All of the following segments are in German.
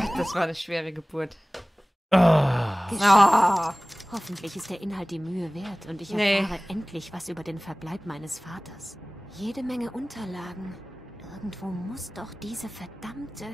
Gott, das war eine schwere Geburt. Ah. Ah. Hoffentlich ist der Inhalt die Mühe wert und ich Nee. erfahre endlich was über den Verbleib meines Vaters. Jede Menge Unterlagen. Irgendwo muss doch diese verdammte...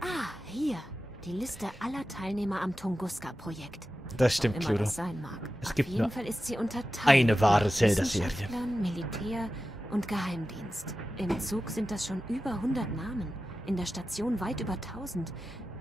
Ah, hier. Die Liste aller Teilnehmer am Tunguska-Projekt. Das stimmt, Cluedo. das sein mag. Es Auf gibt jeden nur Fall ist sie unterteilt. eine wahre Zelda-Serie. Militär und Geheimdienst. Im Zug sind das schon über 100 Namen. In der Station weit über 1000.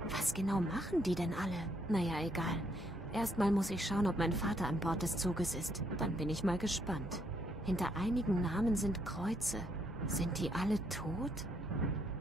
Was genau machen die denn alle? Naja, egal. Erstmal muss ich schauen, ob mein Vater an Bord des Zuges ist. Dann bin ich mal gespannt. Hinter einigen Namen sind Kreuze. Sind die alle tot?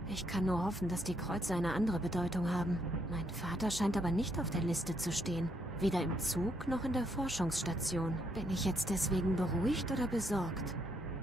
Ich kann nur hoffen, dass die Kreuze eine andere Bedeutung haben. Mein Vater scheint aber nicht auf der Liste zu stehen. Weder im Zug noch in der Forschungsstation. Bin ich jetzt deswegen beruhigt oder besorgt?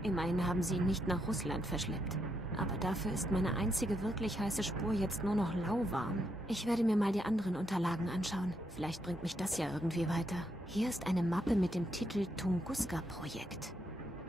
Immerhin haben sie ihn nicht nach Russland verschleppt. Aber dafür ist meine einzige wirklich heiße Spur jetzt nur noch lauwarm. Ich werde mir mal die anderen Unterlagen anschauen. Vielleicht bringt mich das ja irgendwie weiter. Hier ist eine Mappe mit dem Titel Tunguska-Projekt.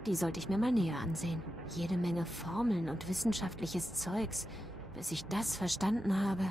Die sollte ich mir mal näher ansehen. Jede Menge Formeln und wissenschaftliches Zeugs, bis ich das verstanden habe.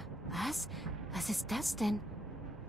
Was? Was ist das denn?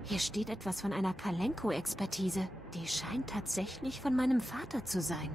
Hier steht etwas von einer Kalenko-Expertise. Die scheint tatsächlich von meinem Vater zu sein.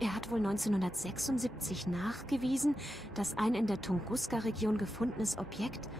Er hat wohl 1976 nachgewiesen, dass ein in der Tunguska-Region gefundenes Objekt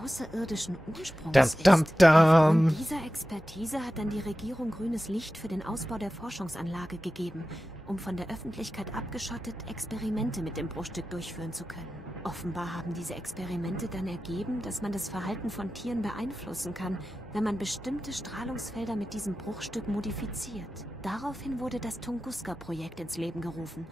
außerirdischen Ursprungs Dam, ist. dam, dam. Aufgrund dieser Expertise hat dann die Regierung grünes Licht für den Ausbau der Forschungsanlage gegeben, um von der Öffentlichkeit abgeschottet Experimente mit dem Bruchstück durchführen zu können. Offenbar haben diese Experimente dann ergeben, dass man das Verhalten von Tieren beeinflussen kann, wenn man bestimmte Strahlungsfelder mit diesem Bruchstück modifiziert. Daraufhin wurde das Tunguska-Projekt ins Leben gerufen,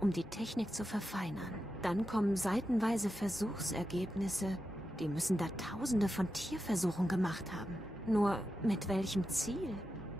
um die Technik zu verfeinern. Dann kommen seitenweise Versuchsergebnisse, die müssen da tausende von Tierversuchen gemacht haben. Nur mit welchem Ziel?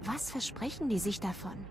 Was versprechen die sich davon?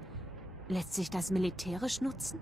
Lässt sich das militärisch nutzen?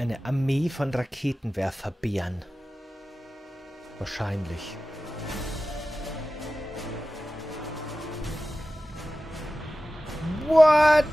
Eine Armee von Raketenwerferbären. Wahrscheinlich. What?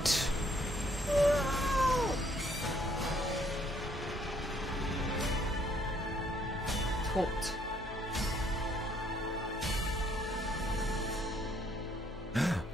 Tot.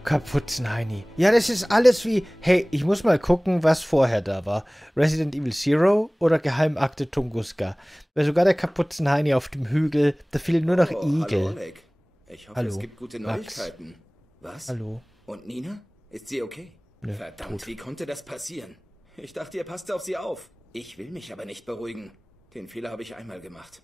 Kapuzenheini. Ja, das ist alles wie, hey, ich muss mal gucken, was vorher da war. Resident Evil Zero oder Geheimakte Tunguska. Weil sogar der Kapuzenheini auf dem Hügel, da fehlen nur noch Oh, Igel. Hallo, Oleg. Ich hoffe, Hallo, es gibt gute Max. Neuigkeiten. Was? Hallo. Und Nina? Ist sie okay? Nö, Verdammt, tot. wie konnte das passieren? Ich dachte, ihr passt auf sie auf. Ich will mich aber nicht beruhigen. Den Fehler habe ich einmal gemacht.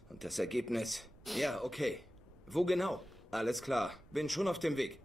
Und das Ergebnis? Ja, okay. Wo genau? Alles klar. Bin schon auf dem Weg.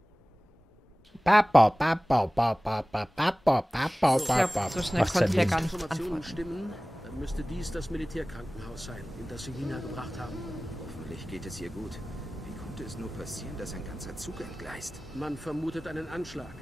Baba, baba, baba, baba, Ich glaube, baba. so schnell konnte nie. gar nicht Informationen antworten. stimmen, dann müsste dies das Militärkrankenhaus sein, in das sie Nina gebracht haben. Hoffentlich geht es ihr gut. Wie konnte es nur passieren, dass ein ganzer Zug entgleist? Man vermutet einen Anschlag.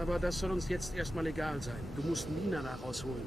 Aber das soll uns jetzt erstmal egal sein. Du musst Nina da rausholen.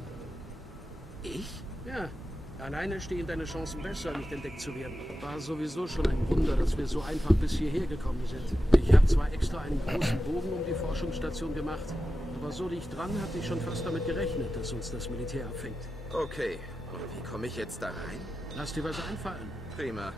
Ich? Ja, alleine stehen deine Chancen besser, nicht entdeckt zu werden. War sowieso schon ein Wunder, dass wir so einfach bis hierher gekommen sind. Ich habe zwar extra einen großen Bogen um die Forschungsstation gemacht, aber so dicht dran hatte ich schon fast damit gerechnet, dass uns das Militär abfängt. Okay. Und wie komme ich jetzt da rein? Lass dir was einfallen. Prima.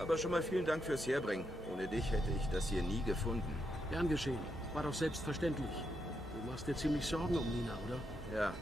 Aber schon mal vielen Dank fürs Herbringen. Ohne dich hätte ich das hier nie gefunden. Gern geschehen. War doch selbstverständlich. Du machst dir ziemlich Sorgen um Nina, oder? Ja.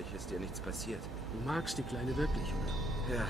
Hoffentlich ist dir nichts passiert. Du magst die Kleine wirklich, oder? Ja,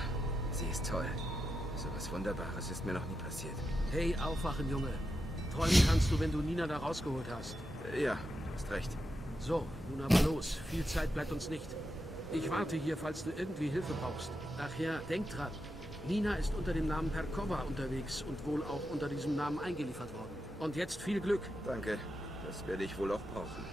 sie ist toll. So was Wunderbares ist mir noch nie passiert. Hey, aufwachen, Junge. Träumen kannst du, wenn du Nina da rausgeholt hast. Äh, Ja, du hast recht. So, nun aber los. Viel Zeit bleibt uns nicht. Ich warte hier, falls du irgendwie Hilfe brauchst. Ach ja, denk dran. Nina ist unter dem Namen Perkova unterwegs und wohl auch unter diesem Namen eingeliefert worden. Und jetzt viel Glück. Danke. Das werde ich wohl auch brauchen.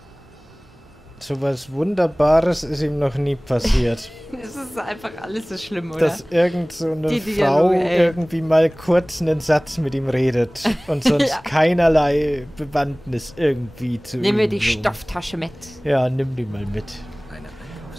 So was Wunderbares ist ihm noch nie passiert. Es ist einfach alles so schlimm, oder? Dass irgend so eine Die Frau Dialoge, ey. irgendwie mal kurz einen Satz mit ihm redet und sonst Ja. keinerlei Bewandtnis irgendwie zu Nehmen wir die so. Stofftasche mit. Ja, nimm die mal mit.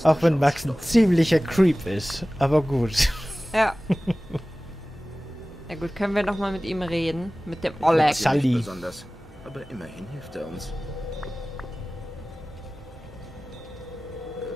Auch wenn Max ein ziemlicher Creep ist, aber gut. Ja. Ja gut, können wir noch mal mit ihm reden? Mit dem Oleg. Sa- Sully. Besonders. Aber immerhin hilft er uns.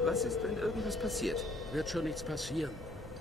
Was ist, wenn irgendwas passiert? Wird schon nichts passieren.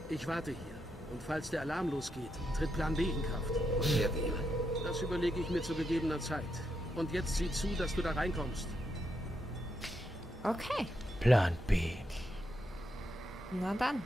Ich warte hier. Und falls der Alarm losgeht, tritt Plan B in Kraft. Und der wäre? Das überlege ich mir zu gegebener Zeit. Und jetzt sieh zu, dass du da reinkommst. Okay. Plan B. Na dann.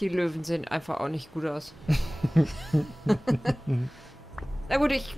Die Löwen sehen einfach auch nicht gut aus. Na gut, ich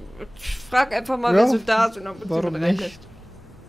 frage einfach mal, Ja, wer so da ist und ob uns warum jemand reinlässt.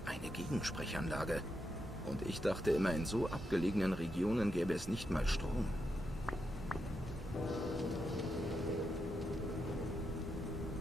Eine Gegensprechanlage. Und ich dachte immer, in so abgelegenen Regionen gäbe es nicht mal Strom.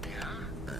Ja? Äh,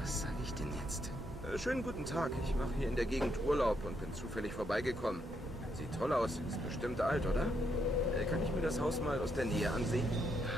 was sage ich denn jetzt? Äh, schönen guten Tag. Ich mache hier in der Gegend Urlaub und bin zufällig vorbeigekommen. Sieht toll aus. Ist bestimmt alt, oder? Äh, kann ich mir das Haus mal aus der Nähe ansehen?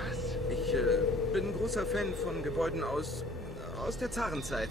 Was? Ich äh, bin ein großer Fan von Gebäuden aus... aus der Zarenzeit.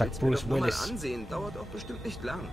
Mir Bruce Willis. ansehen. Dauert auch bestimmt nicht lang.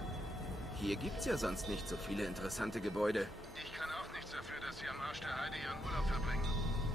Hier gibt's ja sonst nicht so viele interessante Gebäude. Ich kann auch nichts dafür, dass Sie am Arsch der Heide Ihren Urlaub verbringen.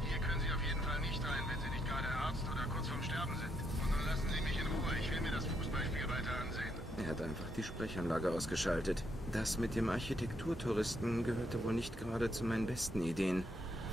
Hier können Sie auf jeden Fall nicht rein, wenn Sie nicht gerade Arzt oder kurz vorm Sterben sind. Und nun lassen Sie mich in Ruhe. Ich will mir das Fußballspiel weiter ansehen. Er hat einfach die Sprechanlage ausgeschaltet. Das mit dem Architekturtouristen gehörte wohl nicht gerade zu meinen besten Ideen.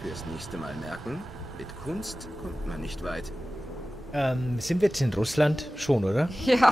Fürs nächste Mal merken, mit Kunst kommt man nicht weit. Ähm, sind wir jetzt in Russland? Schon, oder? Ja,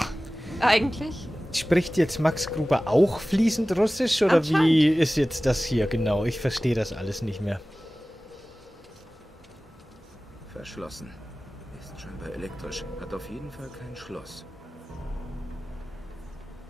eigentlich. Spricht jetzt Max Gruber auch fließend Russisch oder wie ist jetzt das hier genau? Ich verstehe das alles nicht mehr. Verschlossen. Ist scheinbar elektrisch. Hat auf jeden Fall kein Schloss.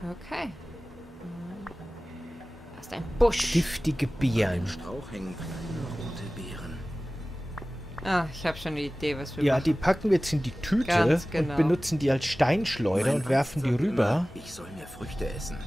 Okay. Das ist ein Busch. Giftige Beeren. Im Strauch hängen kleine rote Beeren. Ah, ich habe schon eine Idee, was wir Ja, machen. die packen wir jetzt in die Tüte genau. und benutzen die als Steinschleuder Mein und werfen Arzt die rüber. immer, Ich soll mehr Früchte essen.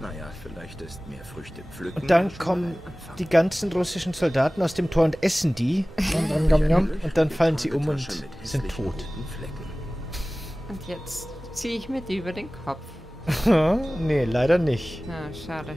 Naja, vielleicht ist mehr Früchte pflücken. Und dann kommen die ganzen russischen Soldaten aus dem Tor und essen die. Nom, nom. Und dann fallen sie um und sind tot. Und jetzt ziehe ich mir die über den Kopf. nee, leider nicht. Ah, schade.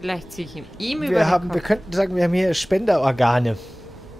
Vielleicht ziehe ich ihm, ihm über Wir, den haben, Kopf. wir könnten sagen, wir haben hier Spenderorgane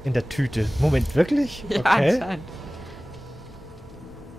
in der Tüte. Moment, wirklich? ja, Okay. anscheinend.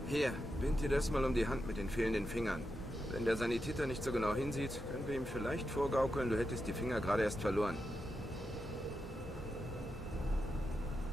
Hier, bind dir das mal um die Hand mit den fehlenden Fingern. Wenn der Sanitäter nicht so genau hinsieht, können wir ihm vielleicht vorgaukeln, du hättest die Finger gerade erst verloren.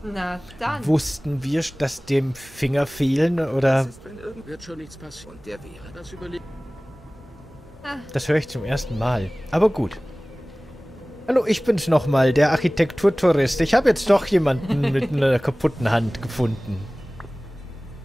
Na dann. Wussten wir, dass dem Finger fehlen oder Was ist, wenn irgend... Wird schon nichts passieren. Und der wäre... Das überlege das höre ich zum ersten Mal. Aber gut. Hallo, ich bin's nochmal, der Architekturtourist. Ich habe jetzt doch jemanden mit einer kaputten Hand gefunden.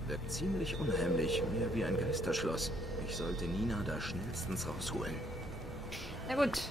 Wirkt ziemlich unheimlich, mehr wie ein Geisterschloss. Ich sollte Nina da schnellstens rausholen. Na gut.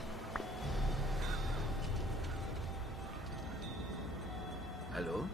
Hallo?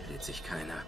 Meldet sich keiner.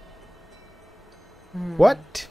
What?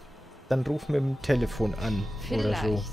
Dann ruf mit dem Telefon an Vielleicht. oder so.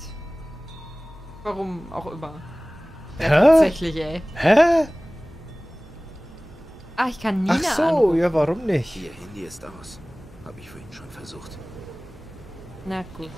Warum auch immer. Ja, Hä? tatsächlich, ey. Hä? Ah, ich kann Nina Ach so, anrufen. ja, warum nicht? Ihr Handy ist aus. Habe ich vorhin schon versucht. Na gut.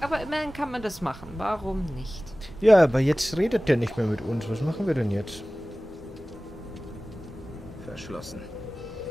Aber immerhin kann man das machen. Warum nicht? Ja, aber jetzt redet der nicht mehr mit uns. Was machen wir denn jetzt? Verschlossen.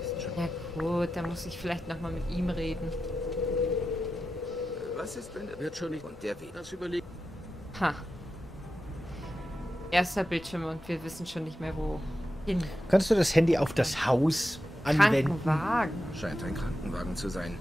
Ist schon... Ja gut, dann muss ich vielleicht nochmal mit ihm reden. Was ist, wenn der... Wird schon nicht. Und der wäre... Das überlege Ha. Erster Bildschirm und wir wissen schon nicht mehr wo. Hin. Kannst du das Handy auf das Haus anwenden? Krankenwagen. Scheint ein Krankenwagen zu sein.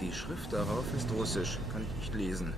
Die Schrift darauf ist russisch, kann ich nicht lesen.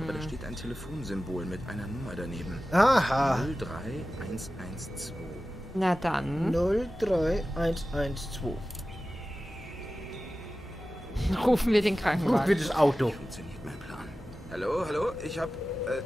Aber da steht ein Telefonsymbol mit einer Nummer daneben. Aha. 03112. Na dann 03112. rufen wir den Gut, wie Krankenwagen. das Auto. Funktioniert mein Plan? Hallo, hallo, ich hab... Äh,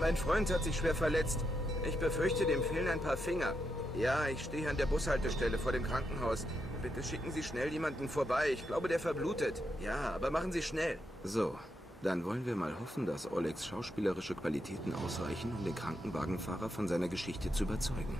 mein Freund hat sich schwer verletzt. Ich befürchte, dem fehlen ein paar Finger. Ja, ich stehe an der Bushaltestelle vor dem Krankenhaus. Bitte schicken Sie schnell jemanden vorbei. Ich glaube, der verblutet. Ja, aber machen Sie schnell. So, dann wollen wir mal hoffen, dass Olegs schauspielerische Qualitäten ausreichen, um den Krankenwagenfahrer von seiner Geschichte zu überzeugen.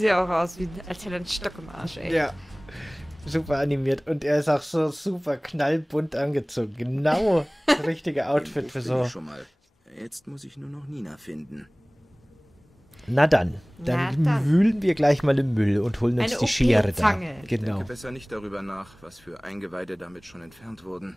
Sieht auch aus, wie, als hätte er einen Stock im Arsch, ey. Ja. Super animiert. Und er ist auch so super knallbunt angezogen. Genau das richtige Outfit für so. ich Schon mal. Jetzt muss ich nur noch Nina finden. Na dann, dann, Na dann. wühlen wir gleich mal im Müll und holen uns Eine die Schere da. Genau. Denke besser nicht darüber nach, was für Eingeweide damit schon entfernt wurden.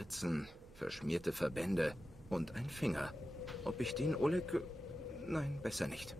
Spritzen, verschmierte Verbände und ein Finger. Ob ich den Oleg... Nein, besser nicht.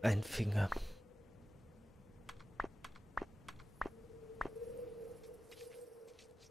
Ein Finger.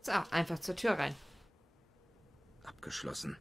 So, einfach zur Tür rein. Abgeschlossen.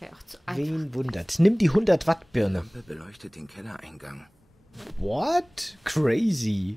Wäre auch zu einfach. Wen wundert's? Nimm die 100 Watt Birne. Lampe beleuchtet den Kellereingang. What? Crazy.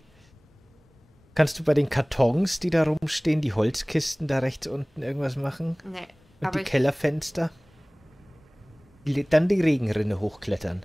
Kannst du bei den Kartons, die da rumstehen, die Holzkisten da rechts unten irgendwas machen? Nee, Und aber die ich, Kellerfenster? Dann die Regenrinne hochklettern.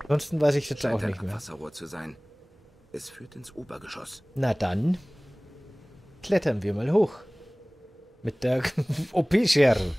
Ansonsten weiß ich jetzt Scheint auch nicht mehr. Abwasserrohr zu sein. Es führt ins Obergeschoss. Na dann klettern wir mal hoch. Mit der OP-Schere.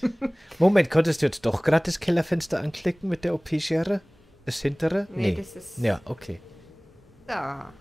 Moment, konntest du jetzt doch gerade das Kellerfenster anklicken mit der OP-Schere? Das hintere? Nee, das ist- Ja, okay. da.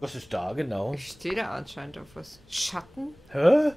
Was ist da genau? Ich stehe da anscheinend auf was. Schatten? Hä?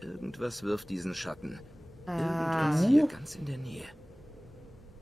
Irgendwas wirft diesen Schatten. Ah. Irgendwas hier ganz in der Nähe.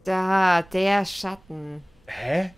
Da, der Schatten. Hä?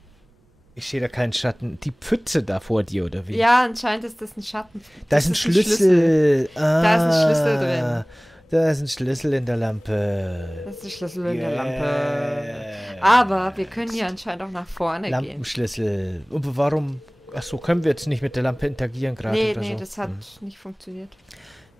Ich sehe da keinen Schatten. Die Pfütze da vor dir, oder wie? Ja, anscheinend ist das ein Schatten. Da ist ein Schlüssel. Ah, Da ist ein Schlüssel drin. Da ist ein Schlüssel in der Lampe. Das ist der Schlüssel in der. Lampe. Aber wir können hier anscheinend auch nach vorne gehen. Lampenschlüssel. Und warum? Achso, können wir jetzt nicht mit der Lampe interagieren gerade Nee, nee, so? das hat Hm. nicht funktioniert.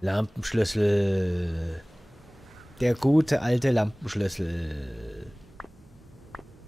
Lampenschlüssel. Der gute alte Lampenschlüssel.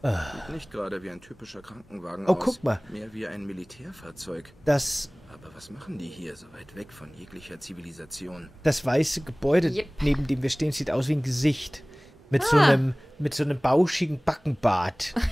Sieht nicht gerade wie ein typischer Krankenwagen Oh, aus. guck mal. Mehr wie ein Militärfahrzeug. Das, Aber was machen die hier so weit weg von jeglicher Zivilisation? das weiße Gebäude, Yep. neben dem wir stehen, sieht aus wie ein Gesicht. Mit so Ah. einem, mit so einem bauschigen Backenbart.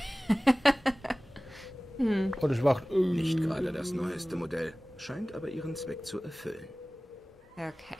Hm. Und es macht. Nicht gerade das neueste Modell. Scheint aber ihren Zweck zu erfüllen. Okay.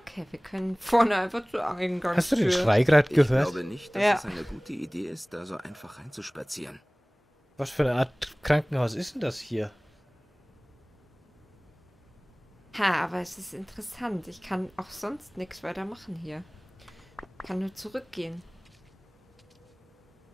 Okay, wir können vorne einfach zur Eingangstür. Hast du den Schrei gerade Ich gehört? glaube nicht, dass Ja. es eine gute Idee ist, da so einfach reinzuspazieren. Was für eine Art Krankenhaus ist denn das hier? Ha, aber es ist interessant. Ich kann auch sonst nichts weiter machen hier. Ich kann nur zurückgehen.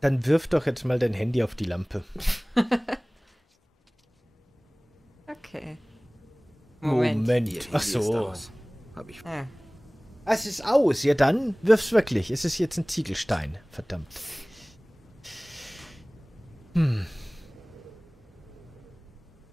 Dann wirf doch jetzt mal dein Handy auf die Lampe. Okay. Moment. Moment. Ach so. Aus. Hab ich Ah, Es ist aus. Ja, dann wirf's wirklich. Es ist jetzt ein Ziegelstein. Verdammt.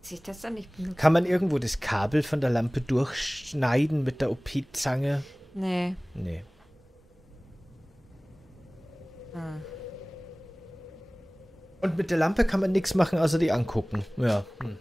sich das dann nicht benutzt? Kann man irgendwo das Kabel von der Lampe durchschneiden mit der OP-Zange? Nee. Nee. Ah. Und mit der Lampe kann man nichts machen, außer die angucken. Ja. Hm.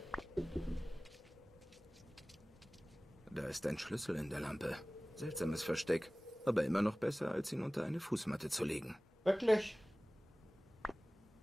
Da ist ein Schlüssel in der Lampe. Seltsames Versteck. Aber immer noch besser, als ihn unter eine Fußmatte zu legen. Wirklich?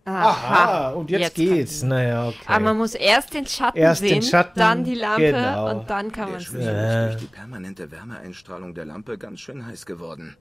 Aha. Aha, und jetzt, kann geht's. Naja, okay. Aber man muss erst den Schatten Erst den sehen, Schatten, dann die Lampe genau. und dann kann man sehen. Äh. ist durch die permanente Wärmeeinstrahlung der Lampe ganz schön heiß geworden.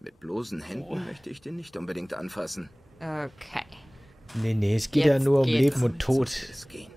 Mit bloßen Händen möchte ich den nicht unbedingt anfassen. Okay. nee, nee, es geht ja Jetzt nur um. Leben und Tod. Es gehen.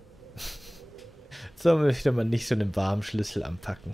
So möchte man nicht so einen warmen Schlüssel anpacken.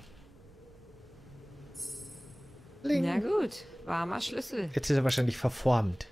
Bling. Na gut, warmer Schlüssel. Jetzt ist er wahrscheinlich verformt.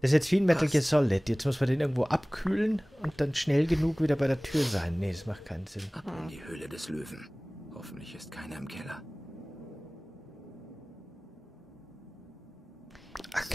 Das ist jetzt wie ein Metal Gear. Solid. Jetzt muss man den irgendwo abkühlen und dann schnell genug wieder bei der Tür sein. Nee, das macht keinen Sinn. Ab in die Höhle des Löwen. Hoffentlich ist keiner im Keller.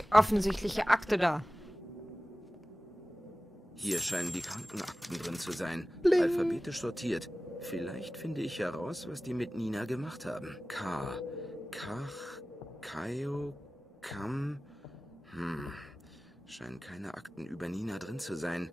Offensichtliche Akte da. Hier scheinen die Krankenakten drin zu sein. Bling. Alphabetisch sortiert. Vielleicht finde ich heraus, was die mit Nina gemacht haben. K. Kach. Kaio. Kam. Hm. Scheinen keine Akten über Nina drin zu sein.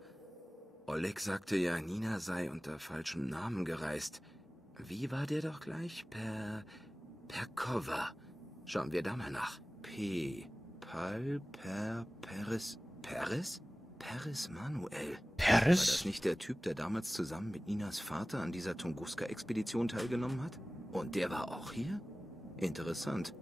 Oleg sagte ja, Nina sei unter falschem Namen gereist. Wie war der doch gleich? Per. Per Cover. Schauen wir da mal nach. P. Pal. Per. Peris. Peris? Peris Manuel. War das Paris? nicht der Typ, der damals zusammen mit Ninas Vater an dieser Tunguska-Expedition teilgenommen hat? Und der war auch hier? Interessant.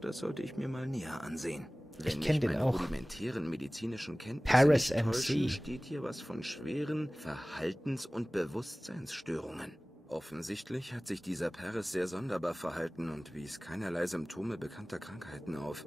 Das sollte ich mir mal näher ansehen. Wenn Ich kenn mich den auch. rudimentären medizinischen Kenntnisse Paris MC. steht hier was von schweren Verhaltens- und Bewusstseinsstörungen. Offensichtlich hat sich dieser Paris sehr sonderbar verhalten und wies keinerlei Symptome bekannter Krankheiten auf.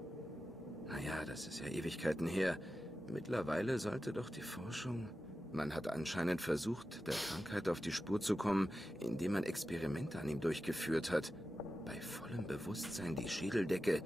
Naja, das ist ja Ewigkeiten her. Mittlerweile sollte doch die Forschung... Man hat anscheinend versucht, der Krankheit auf die Spur zu kommen, indem man Experimente an ihm durchgeführt hat. Bei vollem Bewusstsein die Schädeldecke,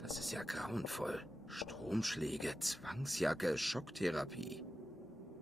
das ist ja grauenvoll. Stromschläge, Zwangsjacke, Schocktherapie.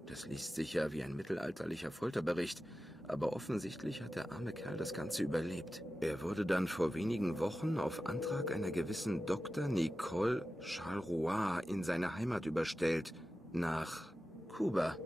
Das liest sich ja wie ein mittelalterlicher Folterbericht, aber offensichtlich hat der arme Kerl das Ganze überlebt. Er wurde dann vor wenigen Wochen auf Antrag einer gewissen Dr. Nicole Charleroi in seine Heimat überstellt, nach Kuba.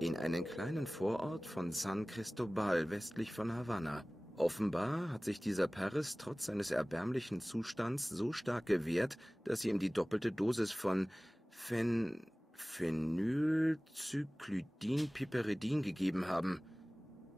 In einen kleinen Vorort von San Cristobal westlich von Havanna. Offenbar hat sich dieser Paris trotz seines erbärmlichen Zustands so stark gewehrt, dass sie ihm die doppelte Dosis von Phen Phenylcyclidin-Piperidin gegeben haben.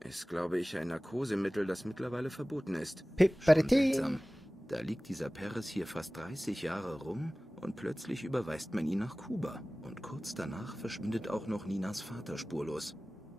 Ist, glaube ich, ein Narkosemittel, das mittlerweile verboten ist. Seltsam. Da liegt dieser Paris hier fast 30 Jahre rum und plötzlich überweist man ihn nach Kuba. Und kurz danach verschwindet auch noch Ninas Vater spurlos.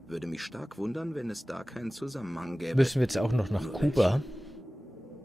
Würde mich stark wundern, wenn es da keinen Zusammenhang gäbe. Müssen wir jetzt auch noch nach Nur Kuba?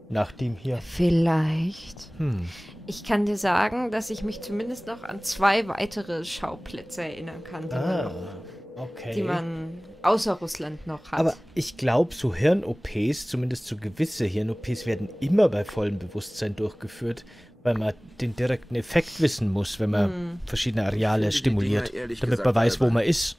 Nach dem hier. Vielleicht. Hm. Ich kann dir sagen, dass ich mich zumindest noch an zwei weitere Schauplätze erinnern kann, die, man, Ah, noch, okay. die man außer Russland noch hat. Aber ich glaube, so Hirn-OPs, zumindest so gewisse Hirn-OPs, werden immer bei vollem Bewusstsein durchgeführt, weil man den direkten Effekt wissen muss, wenn man verschiedene Areale stimuliert, Dinger damit gesagt man weiß, wo man ist,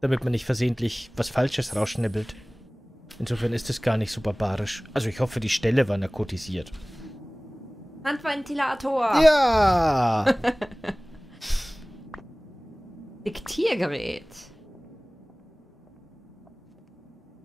damit man nicht versehentlich was Falsches rausschnibbelt. Insofern ist es gar nicht so barbarisch. Also ich hoffe, die Stelle war narkotisiert. Handventilator! Ja! Diktiergerät.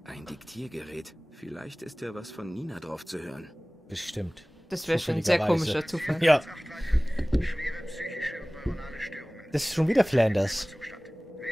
Ein Diktiergerät. Vielleicht ist ja was von Nina drauf zu hören. Bestimmt. Das wäre schon ein sehr komischer Zufall. Ja, Acht weitere schwere psychische und neuronale Störungen. das ist schon wieder Flanders.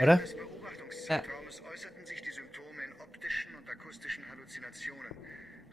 Oder? Während des Beobachtungszeitraumes äußerten sich die Symptome in optischen und akustischen Halluzinationen,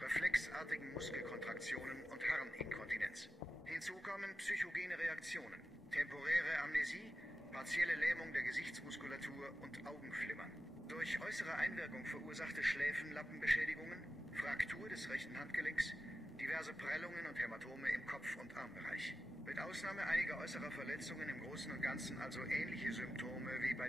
reflexartigen Muskelkontraktionen und Harninkontinenz. Hinzu kommen psychogene Reaktionen, temporäre Amnesie, partielle Lähmung der Gesichtsmuskulatur und Augenflimmern. Durch äußere Einwirkung verursachte Schläfenlappenbeschädigungen, Fraktur des rechten Handgelenks, diverse Prellungen und Hämatome im Kopf- und Armbereich. Mit Ausnahme einiger äußerer Verletzungen im Großen und Ganzen also ähnliche Symptome wie bei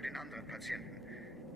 den anderen Patienten.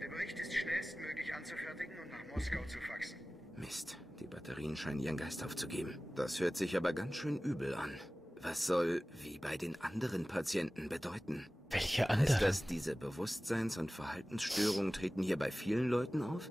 Der Bericht ist schnellstmöglich anzufertigen und nach Moskau zu faxen. Mist, die Batterien scheinen ihren Geist aufzugeben. Das hört sich aber ganz schön übel an. Was soll wie bei den anderen Patienten bedeuten? Welche Heißt andere? das, diese Bewusstseins- und Verhaltensstörungen treten hier bei vielen Leuten auf?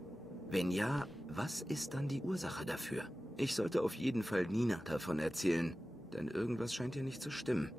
Wenn ja, was ist dann die Ursache dafür? Ich sollte auf jeden Fall Nina davon erzählen, denn irgendwas scheint hier nicht zu stimmen.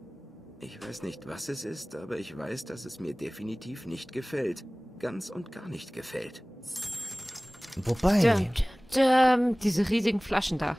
Ich weiß nicht, was es ist, aber ich weiß, dass es mir definitiv nicht gefällt. Ganz und gar nicht gefällt. Wobei, dum, dum, diese riesigen Flaschen da.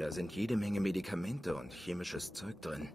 Da sind jede Menge Medikamente und chemisches Zeug drin.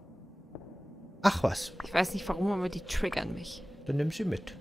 ach was, Ich weiß nicht warum, aber die triggern mich. dann nimm sie mit.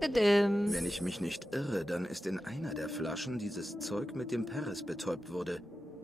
Wenn ich mich nicht irre, dann ist in einer der Flaschen dieses Zeug mit dem Peres betäubt wurde.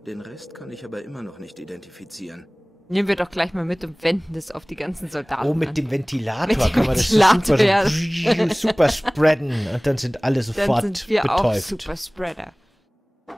Den Rest kann ich aber immer noch nicht identifizieren. Nehmen wir doch gleich mal mit und wenden das auf die ganzen Soldaten Oh, mit an. dem Ventilator Mit dem kann man das Ventilator, super, super spreaden und dann sind alle Dann sofort sind wir auch betäubt. Super Spreader.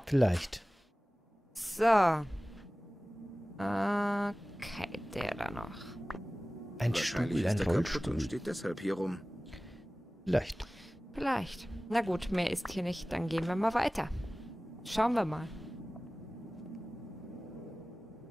Vielleicht. So. Okay, der da noch. Ein Stuhl, ein kaputt und Rollstuhl. steht deshalb hier rum. Vielleicht. Vielleicht. Na gut, mehr ist hier nicht. Dann gehen wir mal weiter. Schauen wir mal.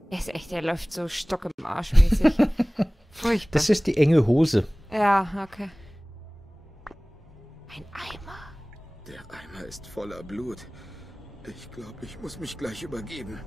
Er ist echt, er läuft so Stock im Arsch mäßig. Furchtbar. Das ist die enge Hose. ja, okay. Ein Eimer. Der Eimer ist voller Blut. Ich glaube, ich muss mich gleich übergeben.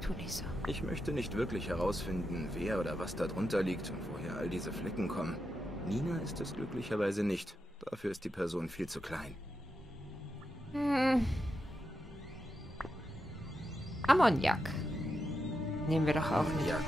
Tu nicht so. Ich möchte nicht wirklich herausfinden, wer oder was da drunter liegt und woher all diese Flecken kommen. Nina ist es glücklicherweise nicht. Dafür ist die Person viel zu klein. Hm. Ammoniak. Nehmen wir doch auch nicht. Ammoniak.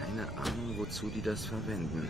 Keine Ahnung, wozu die das verwenden.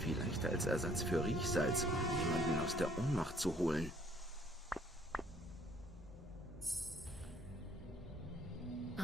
Vielleicht als Ersatz für Riechsalz, um jemanden aus der Ohnmacht zu holen.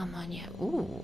Ammonia. Uh,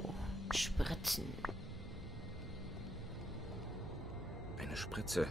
Spritzen. Eine Spritze.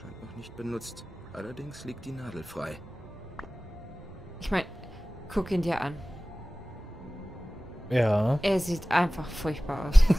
Scheint noch nicht benutzt. Allerdings liegt die Nadel frei. Ich meine, guck ihn dir an. Ja. Er sieht einfach furchtbar aus.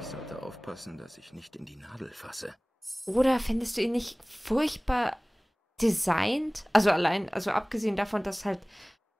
Ich sollte aufpassen, dass ich nicht in die Nadel fasse. Oder findest du ihn nicht furchtbar designt? Also allein, also abgesehen davon, dass halt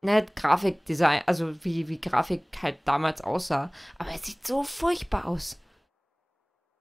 ne, Grafikdesign, also wie, wie Grafik halt damals aussah. Aber er sieht so furchtbar aus.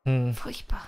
Hm. Furchtbar.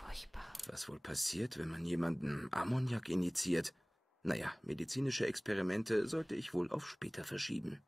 Furchtbar. Was wohl passiert, wenn man jemanden Ammoniak injiziert? Naja, medizinische Experimente sollte ich wohl auf später verschieben.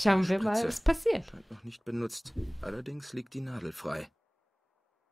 Schauen wir mal, was passiert. Scheint noch nicht benutzt. Allerdings liegt die Nadel frei.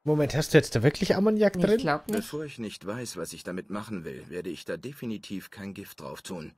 Moment, hast du jetzt da wirklich Ammoniak Ich drin? glaube nicht. Bevor ich nicht weiß, was ich damit machen will, werde ich da definitiv kein Gift drauf tun.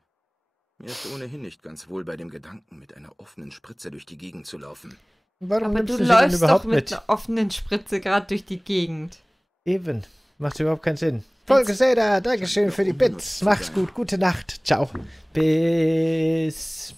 Mir ist ohnehin nicht ganz wohl bei dem Gedanken, mit einer offenen Spritze durch die Gegend zu laufen. Warum Aber du du läufst überhaupt doch mit mit? einer offenen Spritze gerade durch die Gegend. Eben. Macht überhaupt keinen Sinn. Folge Seda, Dankeschön für die Bits. Mach's gut, gute Nacht. Ciao. Bis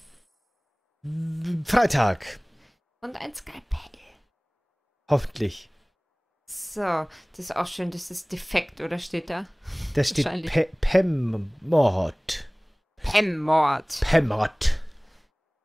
Freitag. Und ein Skalpell. Hoffentlich. So, das ist auch schön, das ist defekt, oder steht da? Da steht. Pe Pemmort. Pemmord. Pemmort.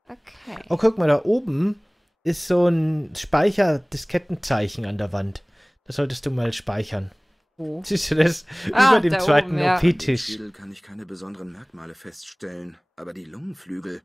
Okay. Oh, guck mal, da oben ist so ein Speicher-Diskettenzeichen an der Wand. Das solltest du mal speichern. Wo? Siehst du das? Ah, Über dem da zweiten ja. OP-Tisch. Kann ich keine besonderen Merkmale feststellen, aber die Lungenflügel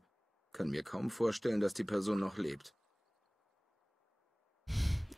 kann mir kaum vorstellen, dass die Person noch lebt.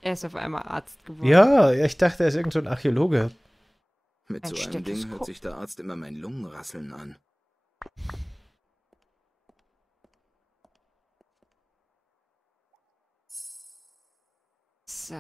Er ist auf einmal Arzt geworden. Ja, ich dachte, er ist irgend so ein Archäologe. Mit Ein so einem Ding hört sich der Arzt immer mein Lungenrasseln an. So.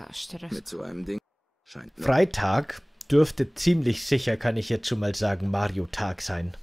Mit so einem Ding scheint Freitag dürfte ziemlich sicher, kann ich jetzt schon mal sagen, Mario-Tag sein.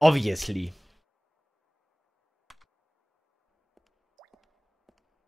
Obviously.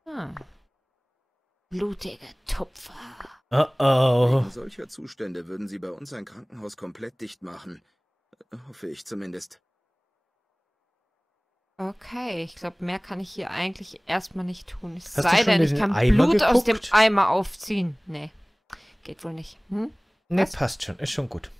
Ah. Blutige Tupfer. Oh oh. Wegen solcher Zustände würden sie bei uns ein Krankenhaus komplett dicht machen. Hoffe ich zumindest. Okay, ich glaube, mehr kann ich hier eigentlich erstmal nicht tun. Es Hast sei denn, in ich kann Eimer Blut aus dem geguckt? Eimer aufziehen. Nee, geht wohl nicht. Hm? Ne, passt schon, ist schon gut.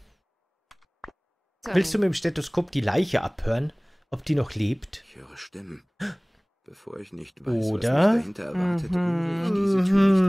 So, Willst du mit dem Stethoskop die Leiche abhören? Ob die noch lebt? Ich höre Stimmen. Bevor ich nicht weiß, Oder? was mich dahinter erwartet, Mhm. ich diese Tür nicht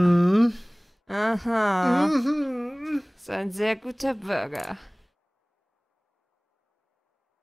an. Aha, Mhm. ist ein sehr guter Burger.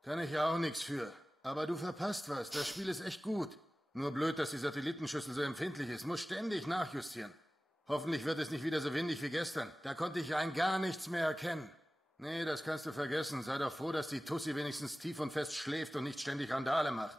Kann ich ja auch nichts für. Aber du verpasst was. Das Spiel ist echt gut. Nur blöd, dass die Satellitenschüssel so empfindlich ist. Muss ständig nachjustieren. Hoffentlich wird es nicht wieder so windig wie gestern. Da konnte ich rein gar nichts mehr erkennen. Nee, das kannst du vergessen. Sei doch froh, dass die Tussi wenigstens tief und fest schläft und nicht ständig Randale macht.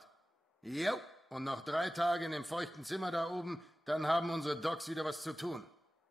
Jo, und noch drei Tage in dem feuchten Zimmer da oben, dann haben unsere Docs wieder was zu tun.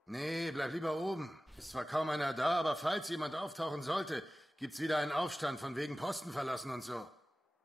Nee, bleib lieber oben. Ist zwar kaum einer da, aber falls jemand auftauchen sollte, gibt's wieder einen Aufstand von wegen Posten verlassen und so.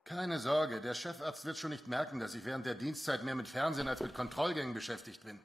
Keine Sorge, der Chefarzt wird schon nicht merken, dass ich während der Dienstzeit mehr mit Fernsehen als mit Kontrollgängen beschäftigt bin.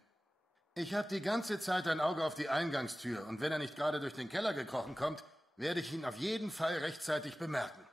Ich habe die ganze Zeit ein Auge auf die Eingangstür und wenn er nicht gerade durch den Keller gekrochen kommt, werde ich ihn auf jeden Fall rechtzeitig bemerken.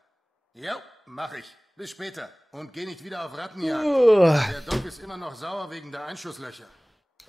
Ja, mach ich. Bis später. Und geh nicht wieder auf Rattenjagd. Der Doc ist immer noch sauer wegen der Einschusslöcher.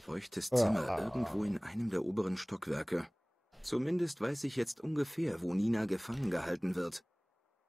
Feuchtes Zimmer irgendwo in einem der oberen Stockwerke. Zumindest weiß ich jetzt ungefähr, wo Nina gefangen gehalten wird.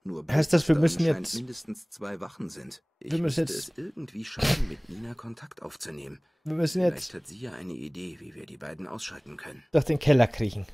Nur Heißt das, wir müssen jetzt- mindestens zwei Wachen sind. Ich Wir müssen jetzt- es irgendwie schaffen, mit Nina Kontakt aufzunehmen. Wir müssen Vielleicht jetzt hat sie ja eine Idee, wie wir die beiden ausschalten können. durch den Keller kriechen.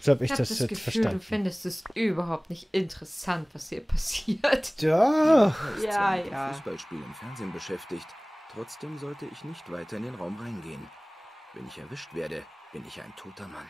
So habe ich Ich habe das, das, jetzt Gefühl, verstanden. du findest es überhaupt nicht interessant, was hier passiert. Ja. Ja, zwar mit dem ja. Fußballspiel im Fernsehen beschäftigt. Trotzdem sollte ich nicht weiter in den Raum reingehen. Wenn ich erwischt werde, bin ich ein toter Mann.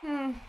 Hm,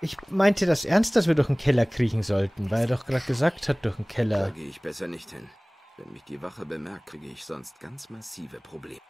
Ich meinte das ernst, dass wir durch den Keller kriechen sollten, weil er doch gerade gesagt hat, durch den Da Keller. gehe ich besser nicht hin. Wenn mich die Wache bemerkt, kriege ich sonst ganz massive Probleme.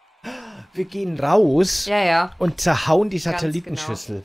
Wir gehen raus ja, ja, und zerhauen die Ganz Satellitenschüssel.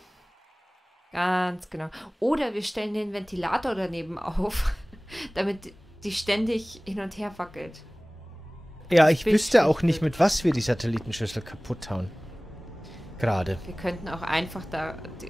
ganz genau. Oder wir stellen den Ventilator daneben auf, damit die ständig hin und her wackelt. Ja, ich Bild wüsste auch nicht, mit was wir die Satellitenschüssel kaputt hauen. Gerade. Wir könnten auch einfach da die,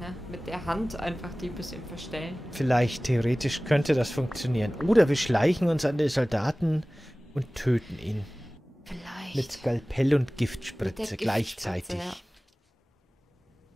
ne, mit der Hand einfach die ein bisschen verstellen. Vielleicht theoretisch könnte das funktionieren. Oder wir schleichen uns an den Soldaten und töten ihn. Vielleicht. Mit Skalpell und Giftspritze Giftspritze, gleichzeitig. ja.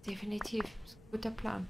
Definitiv. Guter Plan.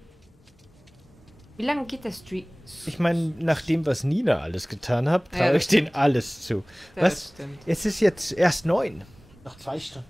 Wie lange geht der Streak? Ich meine, nach dem, was Nina alles getan hat, Ja, traue das ich denen alles zu. Ja, was? das stimmt. Es ist jetzt erst neun. Nach zwei Stunden.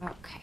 Okay.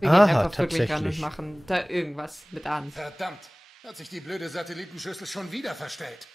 Wir Aha, gehen einfach wirklich ran und tatsächlich. machen da irgendwas mit an. Verdammt, hat sich die blöde Satellitenschüssel schon wieder verstellt.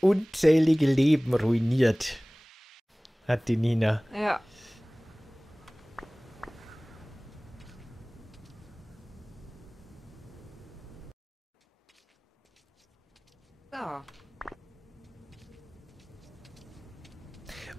Unzählige Leben ruiniert. Hat die Nina. Ja. So.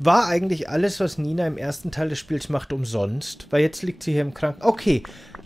War eigentlich alles, was Nina im ersten Teil des Spiels macht, umsonst? Weil jetzt liegt sie hier im Kranken. Okay,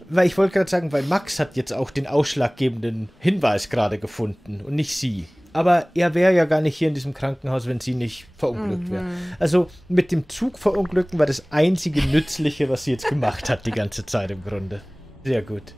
weil ich wollte gerade sagen, weil Max hat jetzt auch den ausschlaggebenden Hinweis gerade gefunden und nicht sie. Aber er wäre ja gar nicht hier in diesem Krankenhaus, wenn sie nicht verunglückt wäre. Also mit dem Zug verunglücken war das einzige Nützliche, was sie jetzt gemacht hat, die ganze Zeit im Grunde. Sehr gut.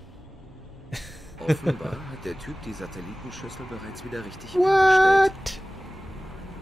Offenbar hat der Typ die Satellitenschüssel bereits wieder richtig eingestellt. What?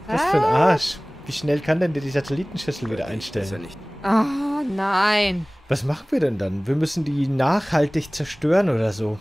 Was für ein Arsch. Wie schnell kann denn der die Satellitenschüssel wieder er einstellen? nicht Ah, nein. Was machen wir denn dann? Wir müssen die nachhaltig zerstören oder so.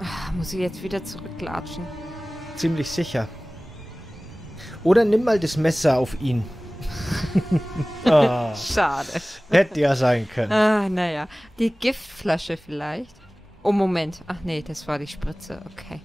Ah, muss ich jetzt wieder zurücklatschen. Ziemlich sicher. Oder nimm mal das Messer auf ihn. ah, Schade. hätte ja sein können. Ah, naja. Die Giftflasche vielleicht. Oh, Moment. Ach nee, das war die Spritze. Okay.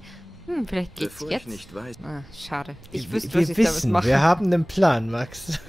Hm, vielleicht geht's Bevor jetzt. ich nicht weiß, Ah, schade. Ich Wir- wüsste, wir was ich damit wissen, mache. wir haben einen Plan, Max.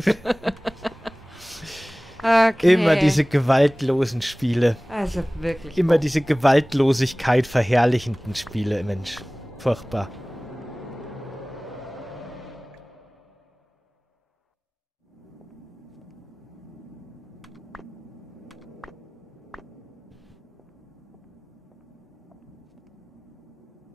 okay. Immer diese gewaltlosen Spiele. Also wirklich. Immer oh. diese Gewaltlosigkeit verherrlichenden Spiele, Mensch. Furchtbar.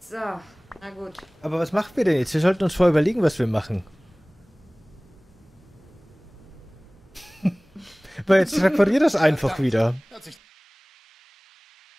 So, na gut. Aber was machen wir denn jetzt? Wir sollten uns vorher überlegen, was wir machen. Weil jetzt reparier das einfach wieder.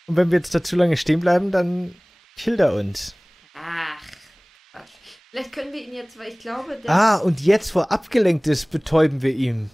Und wenn wir jetzt da zu lange stehen bleiben, dann killt er uns. Ach, Quatsch. Vielleicht können wir ihn jetzt, weil ich glaube, dass... Ah, und jetzt, wo er abgelenkt ist, betäuben wir ihn.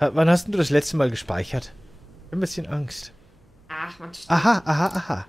Wann hast denn du das letzte Mal gespeichert? Ich hab ein bisschen Angst. Ach, man. Aha, aha, aha.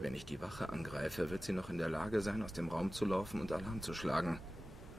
Wenn ich die Wache angreife, wird sie noch in der Lage sein, aus dem Raum zu laufen und Alarm zu schlagen.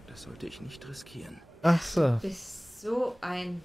Das sollte ich nicht riskieren. Ach so. Du bist so ein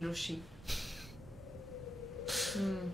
Luschi. Hm.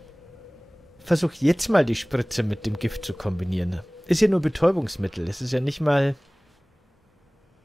Versuch jetzt mal die Spritze mit dem Gift zu kombinieren. Ist ja nur Betäubungsmittel. Es ist ja nicht mal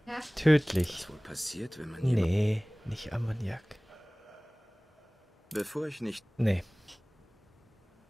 Ja. tödlich. Was wohl passiert, wenn man. Nee, nicht Ammoniak. Bevor ich nicht... Nee.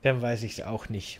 Dann weiß ich es auch nicht.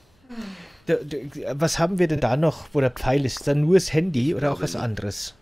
Was haben wir denn da noch, wo der Pfeil ist? Dann nur das Handy oder auch was nicht. anderes?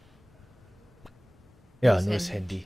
Ja, Das nur das Handy.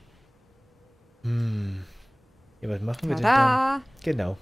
Hm. Ja, was machen wir denn dann? Tada! Genau.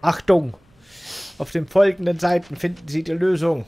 Achtung! Auf den folgenden Seiten finden Sie die Lösung.